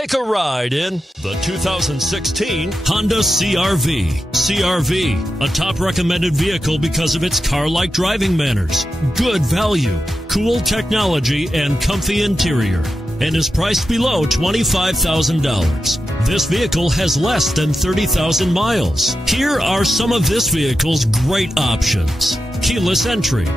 Take a ride in the 2016 Honda CRV. CRV, a top recommended vehicle because of its car like driving manners, good value, cool technology, and comfy interior, and is priced below $25,000. This vehicle has less than 30,000 miles. Here are some of this vehicle's great options keyless entry,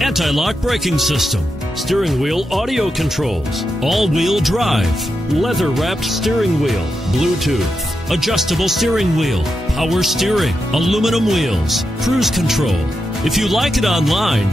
anti lock braking system steering wheel audio controls, all wheel drive, leather wrapped steering wheel, Bluetooth, adjustable steering wheel, power steering, aluminum wheels, cruise control. If you like it online,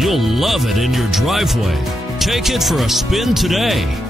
you'll love it in your driveway. Take it for a spin today.